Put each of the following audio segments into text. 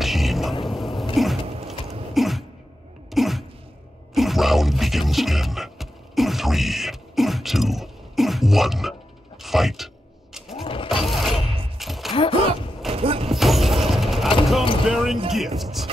team. Round begins in three, two, one. Fight. I come bearing gifts.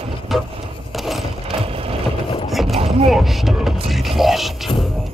Crush them. Lead lost.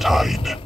Tied.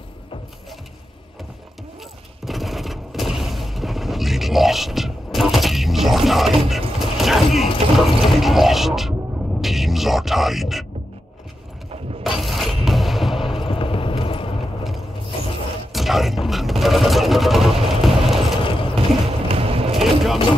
Lead lost. Teams are tied. Lead lost. Teams are tied. Tank. Comes the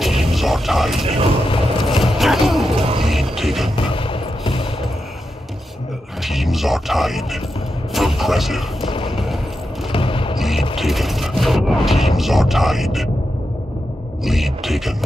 Teams are tied. Lead taken. Teams are tied. Impressive. Lead taken. Teams are tied. Lead taken.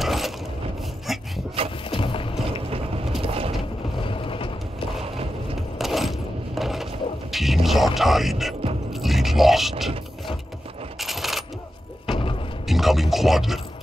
Teams are tied. Lead lost. Incoming quad.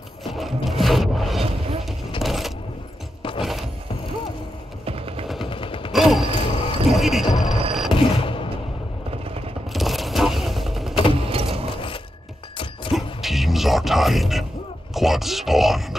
Teams are tied. Quad spawned.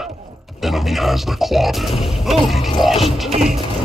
Enemy has the quad. Lead lost.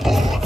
Pineapple.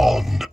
Spawned.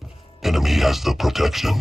Enemy has the protection.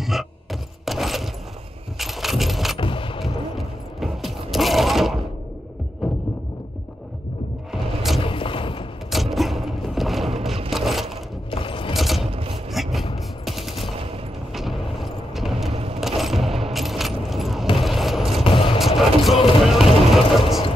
I come bearing gifts.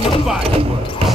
Here come the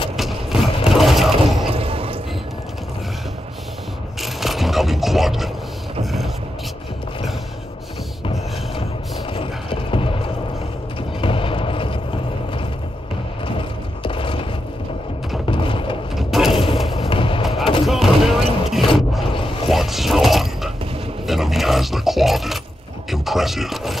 Impressive.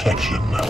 protection now.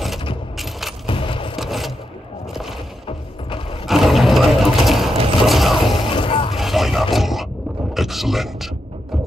Excellent.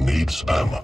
Need spam.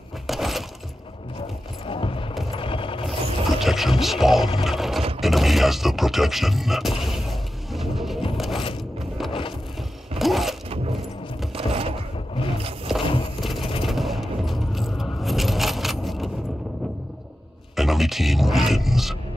Protection spawned. Enemy has the protection. ends.